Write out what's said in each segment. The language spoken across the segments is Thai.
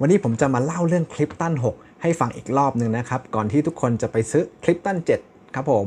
วันนี้ผมจะมาเล่าเรื่องคลิปตัน6 ให้ฟังอีกรอบหนึ่งนะครับ ก่อนที่ทุกคนจะไปซื้อคลิปตัน7 ครับผม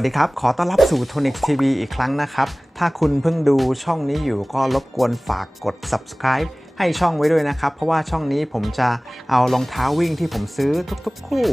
วัสดีครับ ขอต้อนรับสู่ Tonic TV อีกครั้งนะครับ ถ้าคุณเพิ่งดูช่องนี้อยู่ก็รบกวนฝากกด subscribe ให้ช่องไว้ด้วยนะครับ เพราะว่าช่องนี้ผมจะเอารองเท้าวิ่งที่ผมซื้อทุกๆ คู่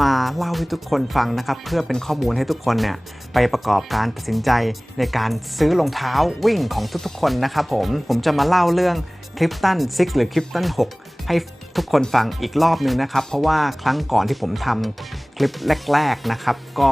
มาเล่าให้ทุกคนฟังนะครับ เพื่อเป็นข้อมูลให้ทุกคนเนี่ยไปประกอบการตัดสินใจในการซื้อรองเท้าวิ่งของทุกๆ คนนะครับผมผมจะมาเล่าเรื่องคลิปตัน6หรือคลิปตัน6 ให้ทุกคนฟังอีกรอบนึงนะครับ เพราะว่าครั้งก่อนที่ผมทำคลิปแรก ๆนะครับ ก็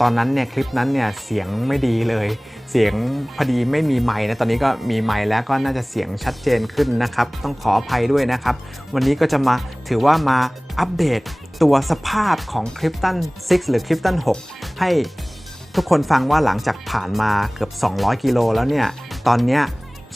ตอนนั้นเนี่ยคลิปนั้นเนี่ยเสียงไม่ดีเลย เสียงพอดีไม่มีไมค์นะตอนนี้ก็มีไมค์แล้วก็น่าจะเสียงชัดเจนขึ้นนะครับ ต้องขออภัยด้วยนะครับ วันนี้ก็จะมาถือว่ามาอัปเดตตัวสภาพของคลิปตัน6หรือคลิปตัน6ให้ทุกคนฟังว่าหลังจากผ่านมาเกือบ 200 กิโลแล้วเนี่ยตอนนี้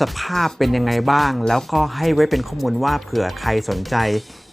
สภาพเป็นยังไงบ้าง แล้วก็ให้ไว้เป็นข้อมูลว่าเผื่อใครสนใจ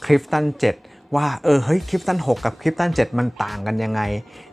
คลิฟตัน7 ว่าเออเฮ้ยคลิฟตัน6 กับคลิฟตัน7 มันต่างกันยังไง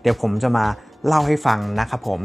เดี๋ยวผมจะมาเล่าให้ฟังนะครับผม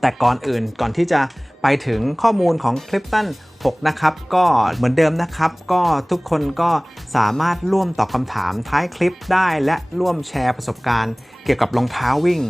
แต่ก่อนอื่นก่อนที่จะไปถึงข้อมูลของคลิปตัน6นะครับก็เหมือนเดิมนะครับ ก็ทุกคนก็สามารถร่วมตอบคำถามท้ายคลิปได้และร่วมแชร์ประสบการณ์ เกี่ยวกับรองเท้าวิ่ง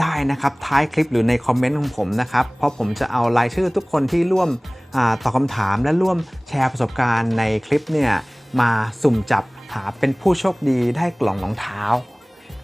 ได้นะครับท้ายคลิปหรือในคอมเมนต์ของผมนะครับ เพราะผมจะเอารายชื่อทุกคนที่ร่วมอตอบคำถามและร่วมแชร์ประสบการณ์ในคลิปเนี่ยมาสุ่มจับ หาเป็นผู้โชคดีได้กล่องรองเท้า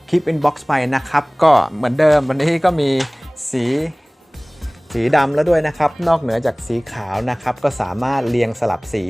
คลิป inbox ไปนะครับ ก็เหมือนเดิมวันนี้ก็มีสีสีดำแล้วด้วยนะครับ นอกเหนือจากสีขาวนะครับ ก็สามารถเรียงสลับสี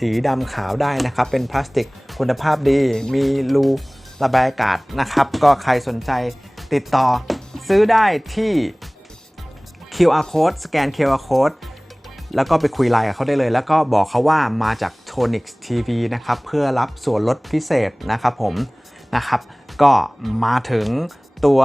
สีดำขาวได้นะครับ เป็นพลาสติกคุณภาพดี มีรูระบายอากาศนะครับ ก็ใครสนใจติดต่อซื้อได้ที่ QR code สแกน QR code แล้วก็ไปคุยไลน์กับเขาได้เลย แล้วก็บอกเขาว่ามาจาก Tonix TV นะครับเพื่อรับส่วนลดพิเศษนะครับผมนะครับก็มาถึงตัว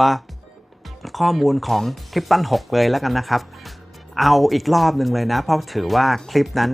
ข้อมูลของคลิปตัน6 เลยแล้วกันนะครับ เอาอีกรอบหนึ่งเลยนะ เพราะถือว่าคลิปนั้น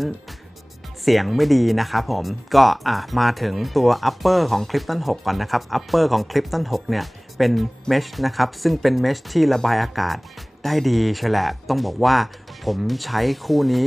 เสียงไม่ดีนะครับผมก็อะมาถึงตัว upper ของคลิปตัน6 ก่อนนะครับ upper ของคลิปตัน6 เนี่ยเป็น mesh นะครับซึ่งเป็น mesh ที่ระบายอากาศได้ดีเฉลบต้องบอกว่าผมใช้คู่นี้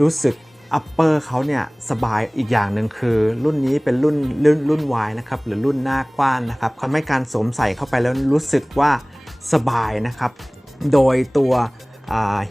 รู้สึก upper เขาเนี่ยสบายอีกอย่างหนึ่งคือ รุ่นนี้เป็นรุ่นรุ่นรุ่น Y นะครับหรือรุ่นหน้ากว้านนะครับทำให้การสวมใส่เข้าไปแล้วรู้สึกว่าสบายนะครับ โดยตัว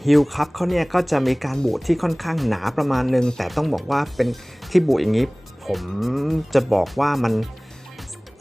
ฮิลคัพเขาเนี่ยก็จะมีการบูทที่ค่อนข้างหนาประมาณนึง แต่ต้องบอกว่าเป็นที่บูทอย่างนี้ ผมจะบอกว่ามัน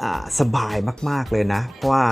อ่าสบายมาก ๆ เลยนะ เพราะว่า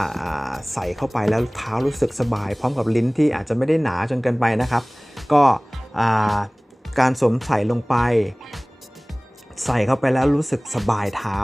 ใส่เข้าไปแล้วเท้ารู้สึกสบาย พร้อมกับลิ้นที่อาจจะไม่ได้หนาจนเกินไปนะครับ ก็อ่า การสวมใส่ลงไป ใส่เข้าไปแล้วรู้สึกสบายเท้า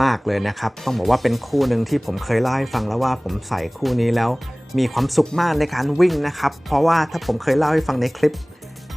มาก ๆเลยนะครับ ต้องบอกว่าเป็นคู่หนึ่งที่ผมเคยเล่าให้ฟังแล้วว่าผมใส่คู่นี้แล้ว มีความสุขมากในการวิ่งนะครับ เพราะว่าถ้าผมเคยเล่าให้ฟังในคลิป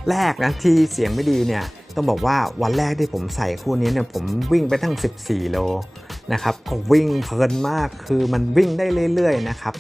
แรกนะที่เสียงไม่ดีเนี่ยต้องบอกว่าวันแรกที่ผมใส่คู่นี้เนี่ยผมวิ่งไปทั้ง 14 โลนะครับก็วิ่งเพลินมากคือมันวิ่งได้เรื่อยๆนะครับ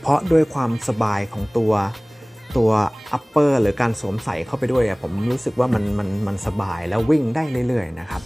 เพราะด้วยความสบายของตัว ตัว upper หรือการสวมใส่เข้าไปด้วยผมรู้สึกว่ามันมันมันสบายแล้ววิ่งได้เรื่อยๆนะครับ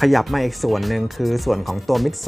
ขยับมาอีกส่วนหนึ่งคือส่วนของตัวมิดโซ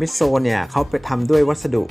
มิดโซเนี่ยเขาไปทำด้วยวัสดุ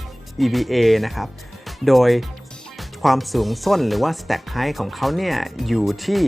EVA นะครับ โดยความสูงส้นหรือว่า stack height ของเขาเนี่ยอยู่ที่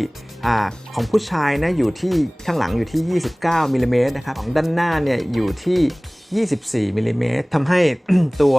อของผู้ชายนะอยู่ที่ข้างหลังอยู่ที่ 29มิลลิเมตรนะครับของด้านหน้าเนี่ยอยู่ที่ 24มิลลิเมตรทำให้ตัว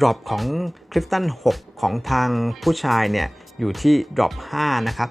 ดรอปของคลิฟตัน6 ของทางผู้ชายเนี่ยอยู่ที่ drop 5นะครับ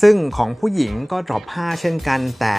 ซึ่งของผู้หญิงก็ drop 5เช่นกันแต่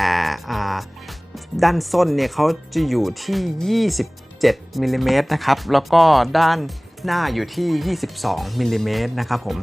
ด้านส้นเนี่ยเขาจะอยู่ที่ 27มิลลิเมตรนะครับ แล้วก็ด้านหน้าอยู่ที่ 22มิลลิเมตรนะครับผม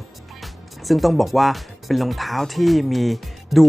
ซึ่งต้องบอกว่าเป็นรองเท้าที่มีดู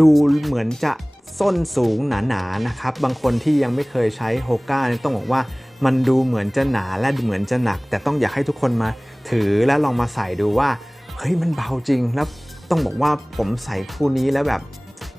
ดูเหมือนจะส้นสูงหนาๆนะครับ บางคนที่ยังไม่เคยใช้โฮก้าต้องบอกว่า มันดูเหมือนจะหนาและเหมือนจะหนัก แต่ต้องอยากให้ทุกคนมาถือและลองมาใส่ดูว่าเฮ้ยมันเบาจริงแล้วต้องบอกว่าผมใส่คู่นี้แล้วแบบ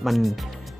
มัน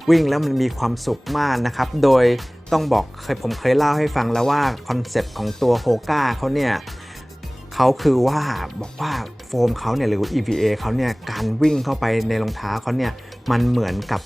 วิ่งแล้วมันมีความสุขมากนะครับ โดยต้องบอกเคยผมเคยเล่าให้ฟังแล้วว่าคอนเซปต์ของตัวโฮก้าเขาเนี่ยเขาคือว่าบอกว่าโฟมเขาเนี่ยหรือ EVA เขาเนี่ยการวิ่งเข้าไปในรองเท้าเขาเนี่ยมันเหมือนกับ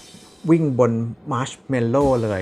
วิ่งบนมาร์ชเมลโล่เลย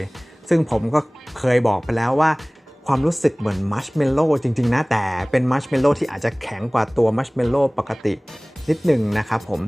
ซึ่งผมก็เคยบอกไปแล้วว่า ความรู้สึกเหมือนมัชเมลโล่จริงๆนะแต่เป็นมัชเมลโล่ที่อาจจะแข็งกว่าตัวมัชเมลโล่ปกตินิดหนึ่งนะครับผม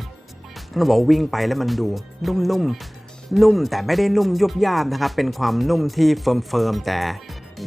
ต้องบอกว่าวิ่งไปแล้วมันดูนุ่มๆนุ่มแต่ไม่ได้นุ่มยุบยาบนะครับเป็นความนุ่มที่เฟิร์มๆแต่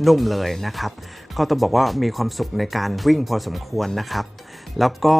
นุ่มเลยนะครับ ก็ต้องบอกว่ามีความสุขในการวิ่งพอสมควรนะครับ แล้วก็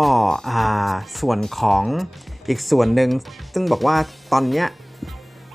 อ่าส่วนของอีกส่วนหนึ่งซึ่งบอกว่าตอนเนี้ย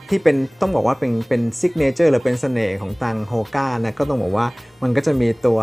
ที่เป็นต้องบอกว่าเป็นเป็นซิกเนเจอร์หรือเป็นเสน่ห์ของตังโฮก้านะก็ต้องบอกว่ามันก็จะมีตัว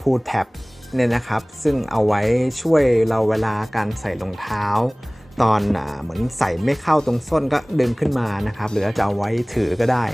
พูแท็บเนี่ยนะครับ ซึ่งเอาไว้ช่วยเราเวลาการใส่รองเท้า ตอนอาเหมือนใส่ไม่เข้าตรงส้นก็ดึงขึ้นมานะครับ หรือจะเอาไว้ถือก็ได้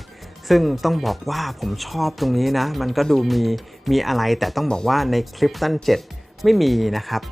ซึ่งต้องบอกว่าผมชอบตรงนี้นะ มันก็ดูมีมีอะไรแต่ต้องบอกว่าในคลิปตัน7 ไม่มีนะครับ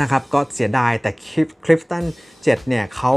นะครับ ก็เสียดายแต่คลิปคลิปตัน7เนี่ยเขา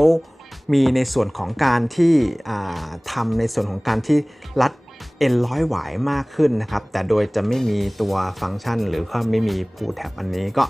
มีในส่วนของการที่อ่าทำในส่วนของการที่รัดเอ็นร้อยหวายมากขึ้นนะครับ แต่โดยจะไม่มีตัวฟังก์ชัน หรือว่าไม่มีพูแท็บอันนี้ก็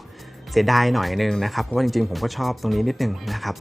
เสียดายหน่อยนึงนะครับ เพราะว่าจริงๆ ผมก็ชอบตรงนี้นิดนึงนะครับ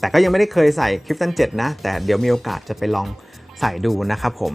แต่ก็ยังไม่ได้เคยใส่คลิปตัน7นะ แต่เดี๋ยวมีโอกาสจะไปลองใส่ดูนะครับผม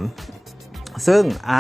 ซึ่งอา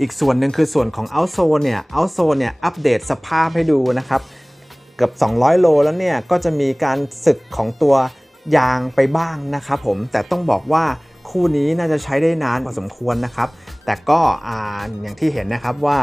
อีกส่วนหนึ่งคือส่วนของ Outzone เนี่ย Outzone เนี่ยอัปเดตสภาพให้ดูนะครับ เกือบ 200 โลแล้วเนี่ย ก็จะมีการสึกของตัว ยางไปบ้างนะครับผมแต่ต้องบอกว่าคู่นี้น่าจะใช้ได้นานพอสมควรนะครับ แต่ก็อ่าอย่างที่เห็นนะครับว่า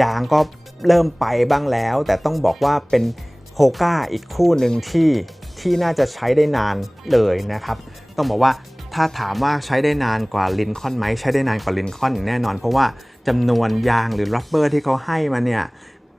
ยางก็เริ่มไปบ้างแล้ว แต่ต้องบอกว่าเป็นโฮก้าอีกคู่หนึ่งที่ที่น่าจะใช้ได้นานเลยนะครับ ต้องบอกว่าถ้าถามว่าใช้ได้นานกว่าลินคอนไหมใช้ได้นานกว่าลินคอนอย่างแน่นอน เพราะว่าจำนวนยางหรือรับเบอร์ที่เขาให้มาเนี่ย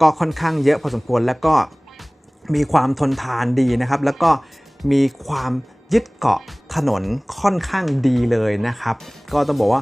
ก็ค่อนข้างเยอะพอสมควรแล้วก็มีความทนทานดีนะครับ แล้วก็ มีความยึดเกาะถนนค่อนข้างดีเลยนะครับ ก็ต้องบอกว่า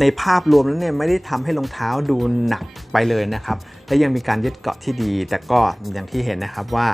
ในภาพรวมแล้วเนี่ยไม่ได้ทำให้รองเท้าดูหนักไปเลยนะครับ และยังมีการยึดเกาะที่ดี แต่ก็อย่างที่เห็นนะครับว่า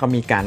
ก็มีการ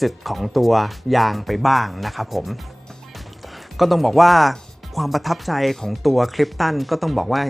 สึกของตัวยางไปบ้างนะครับผม ก็ต้องบอกว่าความประทับใจของตัวคลิปตันก็ต้องบอกว่า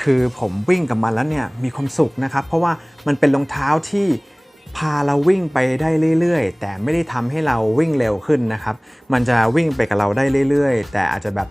คือผมวิ่งกับมันแล้วเนี่ยมีความสุขนะครับ เพราะว่ามันเป็นรองเท้าที่ พาเราวิ่งไปได้เรื่อยๆ แต่ไม่ได้ทำให้เราวิ่งเร็วขึ้นนะครับ มันจะวิ่งไปกับเราได้เรื่อยๆ แต่อาจจะแบบ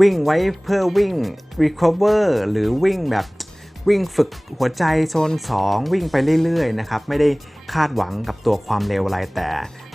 วิ่งไว้เพื่อวิ่ง recover หรือวิ่งแบบวิ่งฝึกหัวใจโซน 2 วิ่งไปเรื่อยๆนะครับไม่ได้คาดหวังกับตัวความเร็วอะไรแต่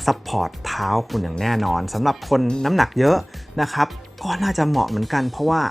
ซัพพอร์ตเท้าคุณอย่างแน่นอนสำหรับคนน้ำหนักเยอะนะครับ ก็น่าจะเหมาะเหมือนกัน เพราะว่า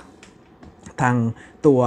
ทางตัว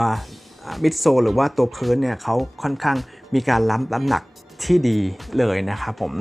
มิดโซหรือว่าตัวพื้นเนี่ยเขาค่อนข้างมีการล้ำน้ำหนัก ที่ดีเลยนะครับผม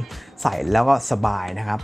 ใส่แล้วก็สบายนะครับ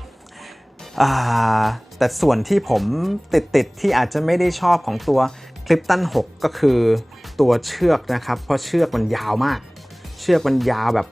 แต่ส่วนที่ผมติดติดที่อาจจะไม่ได้ชอบของตัวคลิปตัน6 ก็คือตัวเชือกนะครับ เพราะเชือกมันยาวมาก เชือกมันยาวแบบ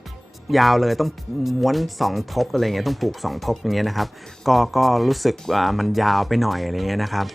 ยาวเลยต้องม้วน 2 ทบอะไรเงี้ยต้องผูก 2 ทบอย่างเงี้ยนะครับ ก็ก็รู้สึกมันยาวไปหน่อยอะไรเงี้ยนะครับ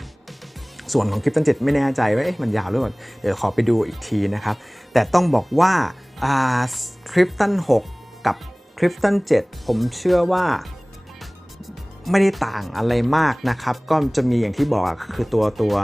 ส่วนของคลิปตัน7ไม่แน่ใจว่าเอ๊ะมันยาวหรือเปล่าเดี๋ยวขอไปดูอีกทีนะครับ แต่ต้องบอกว่าคลิปตัน6 กับคลิปตัน7ผมเชื่อว่าไม่ได้ต่างอะไรมากนะครับ ก็จะมีอย่างที่บอกคือตัวตัว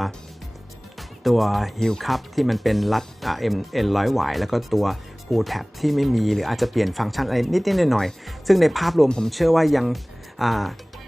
ตัวฮิลคัพที่มันเป็นรัดเอ็มเอ็นร้อยหวายแล้วก็ตัวพูแท็บที่ไม่มีหรืออาจจะเปลี่ยนฟังก์ชันอะไรนิดๆหน่อยๆซึ่งในภาพรวมผมเชื่อว่ายัง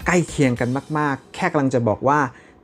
ใกล้เคียงกันมาก ๆ แค่กำลังจะบอกว่า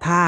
ถ้า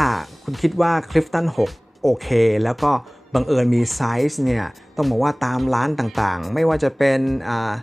คุณคิดว่าคลิฟตัน6 โอเค แล้วก็บังเอิญมีไซส์เนี่ย ต้องบอกว่าตามร้านต่างๆ ไม่ว่าจะเป็นอร์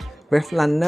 รันเน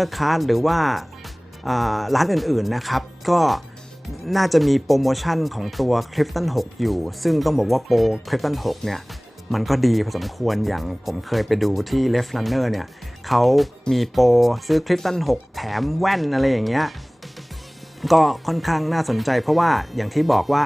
อร์คาร์ดหรือว่าร้านอื่นๆนะครับ ก็น่าจะมีโปรโมชั่นของตัว Clifton 6 อยู่ ซึ่งต้องบอกว่าโปร Clifton 6 เนี่ย มันก็ดีพอสมควรอย่างผมเคยไปดูที่ Left Runner เนี่ยเขามีโปรซื้อคลิปตัน6แถมแว่นอะไรอย่างเงี้ย ก็ค่อนข้างน่าสนใจ เพราะว่าอย่างที่บอกว่า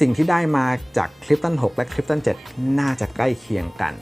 สิ่งที่ได้มาจากคลิปตัน6และคลิปตัน7น่าจะใกล้เคียงกัน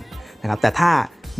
นะครับ แต่ถ้า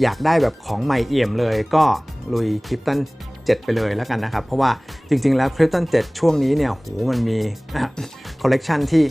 อยากได้แบบของใหม่เอี่ยมเลยก็ลุยคลิปตัน7 ไปเลยแล้วกันนะครับ เพราะว่าจริง ๆ แล้วคลิปตัน7ช่วงนี้เนี่ยโหมันมีคอลเลกชันที่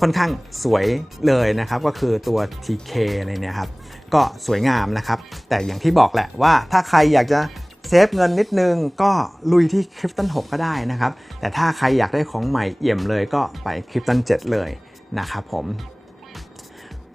ค่อนข้างสวยเลยนะครับ ก็คือตัว TK อะไรเนี่ยครับ ก็สวยงามนะครับ แต่อย่างที่บอกแหละว่าถ้าใครอยากจะเซฟเงินนิดนึงก็ลุยที่คริปตัน6ก็ได้นะครับ แต่ถ้าใครอยากได้ของใหม่เอี่ยมเลยก็ไปคริปตัน7เลยนะครับผม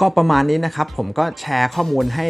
ก็ประมาณนี้นะครับ ผมก็แชร์ข้อมูลให้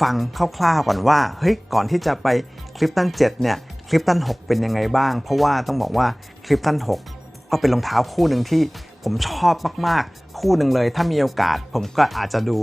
ฟังคร่าวๆก่อนว่าเฮ้ยก่อนที่จะไปคลิปตัน7เนี่ยคลิปตัน6 เป็นยังไงบ้าง เพราะว่าต้องบอกว่าคลิปตัน6 ก็เป็นรองเท้าคู่หนึ่งที่ผมชอบมากๆ คู่หนึ่งเลย ถ้ามีโอกาสผมก็อาจจะดู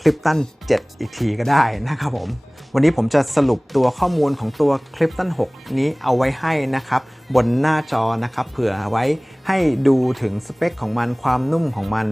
คลิปตัน7 อีกทีก็ได้นะครับผมวันนี้ผมจะสรุปตัวข้อมูลของตัวคลิปตัน6 นี้เอาไว้ให้นะครับ บนหน้าจอนะครับเผื่อไว้ให้ดูถึงสเปคของมันความนุ่มของมัน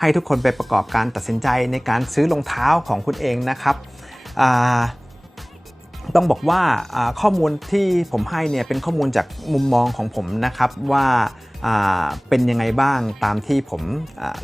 ให้ทุกคนไปประกอบการตัดสินใจในการซื้อรองเท้าของคุณเองนะครับ ต้องบอกว่าข้อมูลที่ผมให้เนี่ยเป็นข้อมูลจากมุมมองของผมนะครับว่าเป็นยังไงบ้างตามที่ผม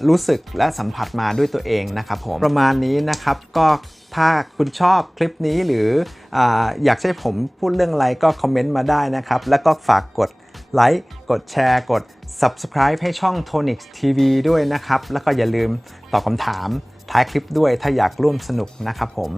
รู้สึกและสัมผัสมาด้วยตัวเองนะครับผมประมาณนี้นะครับก็ถ้าคุณชอบคลิปนี้หรือออยากให้ผมพูดเรื่องอะไรก็คอมเมนต์มาได้นะครับ แล้วก็ฝากกดไลค์กดแชร์กด Subscribe ให้ช่อง Tonix TV ด้วยนะครับ แล้วก็อย่าลืมตอบคำถามท้ายคลิปด้วยถ้าอยากร่วมสนุกนะครับผม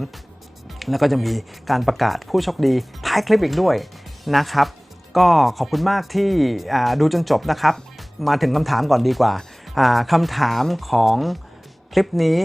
แล้วก็จะมีการประกาศผู้โชคดีท้ายคลิปอีกด้วยนะครับ ก็ขอบคุณมากที่ดูจนจบนะครับ มาถึงคำถามก่อนดีกว่าอ่าคำถามของคลิปนี้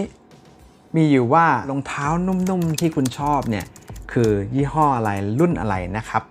มีอยู่ว่ารองเท้านุ่มๆที่คุณชอบเนี่ยคือยี่ห้ออะไรรุ่นอะไรนะครับ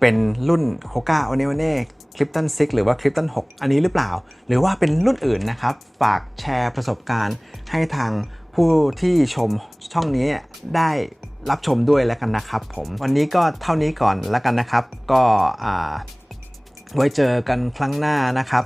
เป็นรุ่น Hoka o n e o n e Clifton 6 หรือว่า Clifton 6 อันนี้หรือเปล่า หรือว่าเป็นรุ่นอื่นนะครับ ฝากแชร์ประสบการณ์ให้ทางผู้ที่ชมช่องนี้ได้ รับชมด้วยแล้วกันนะครับผมวันนี้ก็เท่านี้ก่อนแล้วกันนะครับ ก็ไว้เจอกันครั้งหน้านะครับ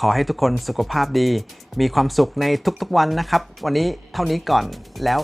ขอให้ทุกคนสุขภาพดี มีความสุขในทุกๆวันนะครับ วันนี้เท่านี้ก่อนแล้ว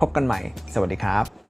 พบกันใหม่ สวัสดีครับ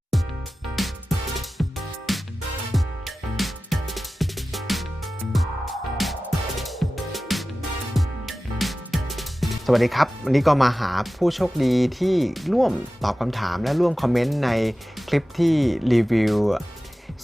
สวัสดีครับ วันนี้ก็มาหาผู้โชคดีที่ร่วมตอบคำถามและร่วมคอมเมนต์ในคลิปที่รีวิว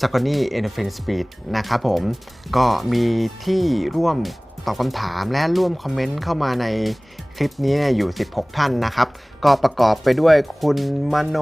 s a c o n y e n f i n Speed นะครับผมก็มีที่ร่วมตอบคำถามและร่วมคอมเมนต์เข้ามาในคลิปนี้นี่ยอยู่ 16 ท่านนะครับ ก็ประกอบไปด้วยคุณมโน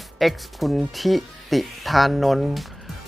FX คุณทิติธานนท์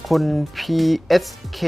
คุณ PSK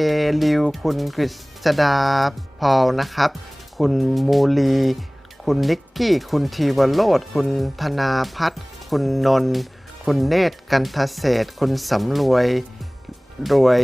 ลิว คุณกฤษดาพอลนะครับ คุณมูลี คุณนิกกี้ คุณทีวโรดคุณธนาพัฒน์คุณนนท์คุณเนตรกันทเศษ คุณสำรวยรวย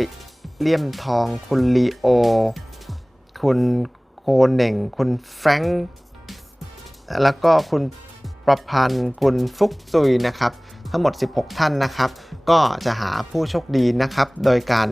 เลี่ยมทอง คุณลีโอ คุณโกเหน่ง คุณแฟรงค์แล้วก็คุณประพันธ์ คุณฟุกซุยนะครับ ทั้งหมด 16 ท่านนะครับ ก็จะหาผู้โชคดีนะครับ โดยการ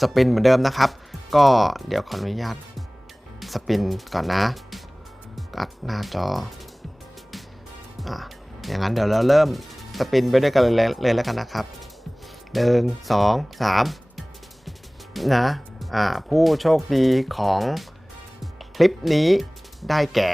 สปินเหมือนเดิมนะครับ ก็เดี๋ยวขออนุญาตสปินก่อนนะ อัดหน้าจออะอย่างนั้นเดี๋ยวเราเริ่มสปินไปด้วยกันเลยแล้วกันนะครับหนึ่งสองสามนะอ่าผู้โชคดีของคลิปนี้ได้แก่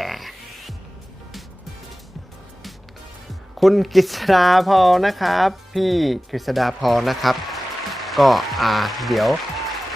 คุณกฤษดาพรนะครับ พี่กฤษดาพรนะครับ ก็อ่าเดี๋ยว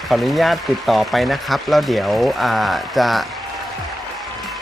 ขออนุญาตติดต่อไปนะครับ แล้วเดี๋ยวอ่าจะ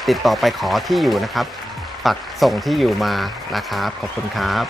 ติดต่อไปขอที่อยู่นะครับปักส่งที่อยู่มานะครับขอบคุณครับ